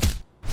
ส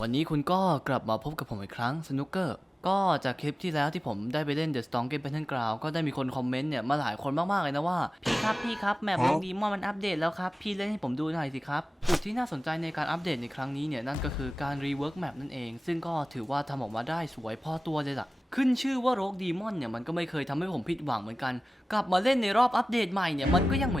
วันนี้คุณก็กลับมาพบกับผมอีกครั้งสนุกเกอร์ก็จากคลิปที่แล้วที่ผมได้ไปเล่น The Strong Game Battleground ก็ได้มีคนคอมเมนต์เนี่ยมาหลายคนมากๆเลยนะว่า พี่ครับพี่ครับแมปโลกดีมอนมันอัปเดตแล้วครับ พี่เล่นให้ผมดูหน่อยสิครับจุดที่น่าสนใจในการอัปเดตในครั้งนี้เนี่ยนั่นก็คือการรีเวิร์กแมปนั่นเอง ซึ่งก็ถือว่าทำออกมาได้สวยพอตัวเลยล่ะ ขึ้นชื่อว่าโรคดีมอนเนี่ยมันก็ไม่เคยทำให้ผมผิดหวังเหมือนกัน กลับมาเล่นในรอบอัปเดตใหม่เนี่ยมันก็ยังเหมื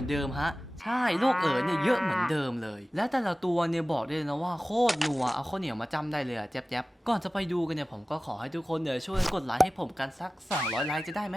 อนเดิมฮะ ใช่โลกเอ๋อเนี่ยเยอะเหมือนเดิมเลย และแต่ละตัวเนี่ยบอกได้เลยนะว่าโคตรนัวเอาข้าวเหนียวมาจำได้เลยอะแจ๊บๆก่อนจะไปดูกันเนี่ยผมก็ขอให้ทุกคนเนี่ยช่วยกดไลค์ให้ผมกันสัก 200 ไลค์จะได้ไหม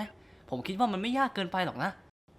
ผมคิดว่ามันไม่ยากเกินไปหรอกนะ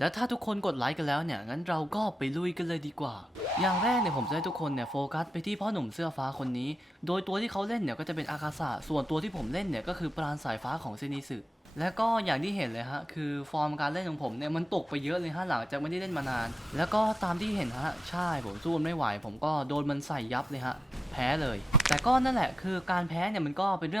แล้วถ้าทุกคนกดไลค์กันแล้วเนี่ยงั้นเราก็ไปลุยกันเลยดีกว่า อย่างแรกเนี่ยผมจะให้ทุกคนเนี่ยโฟกัสไปที่พ่อหนุ่มเสื้อฟ้าคนนี้ โดยตัวที่เขาเล่นเนี่ยก็จะเป็นอากาศะส่วนตัวที่ผมเล่นเนี่ยก็คือปราณสายฟ้าของเซนิสึ และก็อย่างที่เห็นเลยฮะคือฟอร์มการเล่นของผมเนี่ยมันตกไปเยอะเลยฮะหลังจากไม่ได้เล่นมานาน แล้วก็ตามที่เห็นฮะใช่ผมสู้มันไม่ไหว ผมก็โดนมันใส่ยับเลยฮะแพ้เลย แต่ก็นั่นแหละคือการแพ้เนี่ยมันก็เป็นเรื่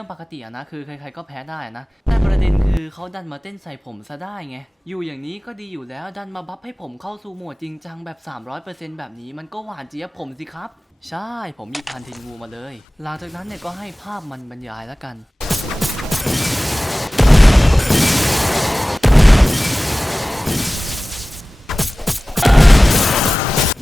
องปกติอะนะคือใครๆก็แพ้ได้นะแต่ประเด็นคือเขาดันมาเต้นใส่ผมซะได้ไงอยู่อย่างนี้ก็ดีอยู่แล้วดันมาบัฟให้ผมเข้าสู่โหมดจริงจังแบบ 300%แบบนี้มันก็หวานเจี๊ยบผมสิครับ ใช่ผมมีพันทินงูมาเลย หลังจากนั้นเนี่ยก็ให้ภาพมันบรรยายแล้วกัน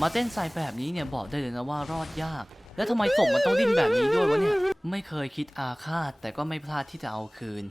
มาเต้นใส่แบบนี้เนี่ยบอกได้เลยนะว่ารอดยาก แล้วทำไมศพมันต้องดิ้นแบบนี้ด้วยวะเนี่ย ไม่เคยคิดอาฆาตแต่ก็ไม่พลาดที่จะเอาคืน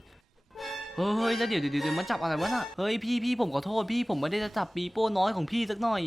เฮ้ยแล้วเดี๋ยวเดี๋ยวเดี๋ยวมันจับอะไรวะน่ะ เฮ้ยพี่พี่ผมขอโทษพี่ผมไม่ได้จะจับปีโป้น้อยของพี่สักหน่อย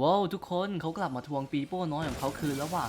ว้าวทุกคนเขากลับมาทวงปีโป้น้อยของเขาคืนแล้วว่ะ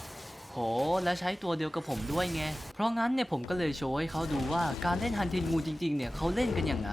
โหและใช้ตัวเดียวกับผมด้วยไง เพราะงั้นเนี่ยผมก็เลยโชว์ให้เขาดูว่าการเล่นฮันเทนงูจริงๆเนี่ยเขาเล่นกันอย่างไง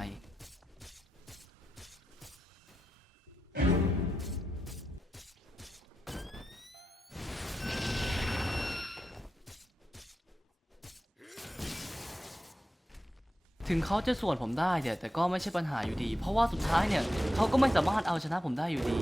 ถึงเขาจะส่วนผมได้เนี่ยแต่ก็ไม่ใช่ปัญหาอยู่ดี เพราะว่าสุดท้ายเนี่ยเขาก็ไม่สามารถเอาชนะผมได้อยู่ดี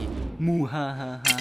มูฮ่าฮ่าฮ่า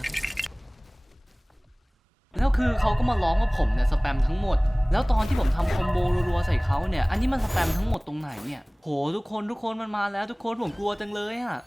แล้วคือเขาก็มาร้องว่าผมเนี่ยสแปมทั้งหมด แล้วตอนที่ผมทำคอมโบรัวๆใส่เขาเนี่ย อันนี้มันสแปมทั้งหมดตรงไหนเนี่ย โหทุกคนทุกคนมันมาแล้วทุกคนผมกลัวจังเลยอะ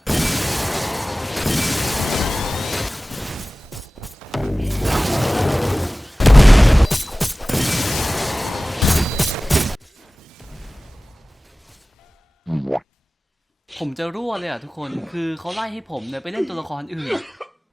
ผมจะรั่วเลยอะทุกคนคือเขาไล่ให้ผมเนี่ยไปเล่นตัวละครอื่น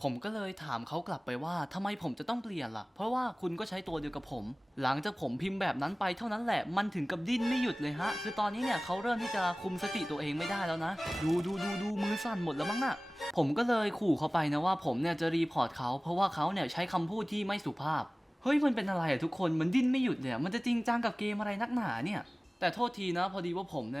ผมก็เลยถามเขากลับไปว่าทำไมผมจะต้องเปลี่ยนล่ะ เพราะว่าคุณก็ใช้ตัวเดียวกับผม หลังจากผมพิมพ์แบบนั้นไปเท่านั้นแหละมันถึงกับดิ้นไม่หยุดเลยฮะ คือตอนนี้เนี่ยเขาเริ่มที่จะคุมสติตัวเองไม่ได้แล้วนะ ดูดูดูดูมือสั่นหมดแล้วมั้งน่ะผมก็เลยขู่เขาไปนะว่าผมเนี่ยจะรีพอร์ตเขาเพราะว่าเขาเนี่ยใช้คำพูดที่ไม่สุภาพเฮ้ยมันเป็นอะไรอะทุกคนมันดิ้นไม่หยุดเลยมันจะจริงจังกับเกมอะไรนักหนาเนี่ย แต่โทษทีนะพอดีว่าผมเนี่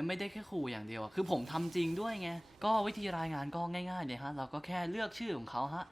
ยไม่ได้แค่ขู่อย่างเดียวคือผมทำจริงด้วยไงก็วิธีรายงานก็ง่ายๆเลยฮะเราก็แค่เลือกชื่อของเขาฮะ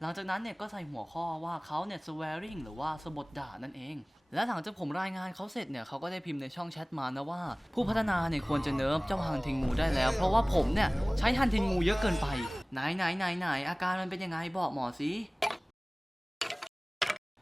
หลังจากนั้นเนี่ยก็ใส่หัวข้อว่าเขาเนี่ย swearing หรือว่าสะบดด่านั่นเอง และหลังจากผมรายงานเขาเสร็จเนี่ยเขาก็ได้พิมพ์ในช่องแชทมานะว่า ผู้พัฒนาเนี่ยควรจะเนิร์ฟเจ้าฮันทิงมูได้แล้ว เพราะว่าผมเนี่ย ใช้ฮันทิงมูเยอะเกินไป ไหนไหนไหนไหนอาการมันเป็นยังไงบอกหมอสิ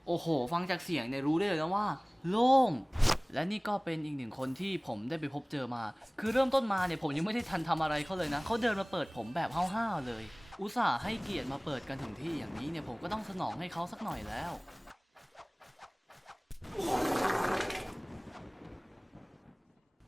โอ้โห ฟังจากเสียงเนี่ยรู้ได้เลยนะว่า โล่ง และนี่ก็เป็นอีกหนึ่งคนที่ผมได้ไปพบเจอมา คือเริ่มต้นมาเนี่ยผมยังไม่ได้ทันทำอะไรเขาเลยนะ เขาเดินมาเปิดผมแบบห้าวๆเลย อุตส่าห์ให้เกียรติมาเปิดกันถึงที่อย่างนี้เนี่ยผมก็ต้องสนองให้เขาสักหน่อยแล้ว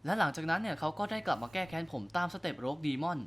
และหลังจากนั้นเนี่ยเขาก็ได้กลับมาแก้แค้นผมตามสเต็ปโรกดีมอน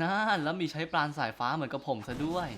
น่าแล้วมีใช้ปราณสายฟ้าเหมือนกับผมซะด้วย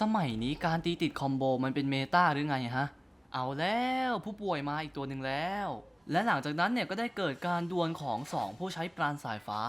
สมัยนี้การตีติดคอมโบมันเป็นเมตาหรือไงฮะ เอาแล้วผู้ป่วยมาอีกตัวหนึ่งแล้ว และหลังจากนั้นเนี่ยก็ได้เกิดการดวลของสองผู้ใช้ปราณสายฟ้า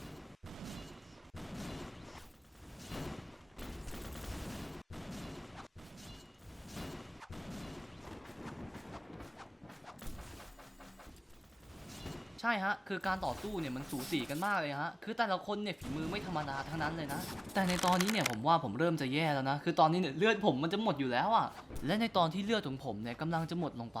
ใช่ฮะ คือการต่อสู้เนี่ยมันสูสีกันมากเลยฮะ คือแต่ละคนเนี่ยฝีมือไม่ธรรมดาทั้งนั้นเลยนะ แต่ในตอนนี้เนี่ยผมว่าผมเริ่มจะแย่แล้วนะ คือตอนนี้เนี่ยเลือดผมมันจะหมดอยู่แล้วอะ่ะและในตอนที่เลือดของผมเนี่ยกำลังจะหมดลงไป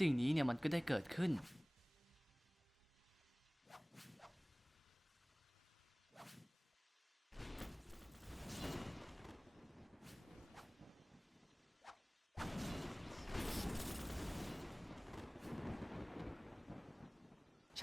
สิ่งนี้เนี่ยมันก็ได้เกิดขึ้น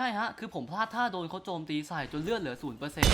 ใช่ฮะ คือผมพลาดท่าโดนเขาโจมตีใส่จนเลือดเหลือศูนย์เปอร์เซ็นต์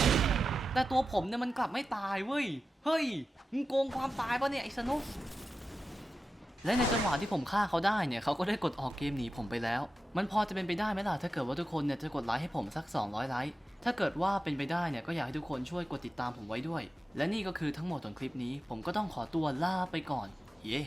แต่ตัวผมเนี่ยมันกลับไม่ตายเว้ย เฮ้ย มึงโกงความตายปะเนี่ยไอ้สนุกและในจังหวะที่ผมฆ่าเขาได้เนี่ยเขาก็ได้กดออกเกมหนีผมไปแล้ว มันพอจะเป็นไปได้ไหมล่ะถ้าเกิดว่าทุกคนเนี่ยจะกดไลค์ให้ผมสัก 200 ไลค์ ถ้าเกิดว่าเป็นไปได้เนี่ยก็อยากให้ทุกคนช่วยกดติดตามผมไว้ด้วย และนี่ก็คือทั้งหมดของคลิปนี้ ผมก็ต้องขอตัวลาไปก่อน เย้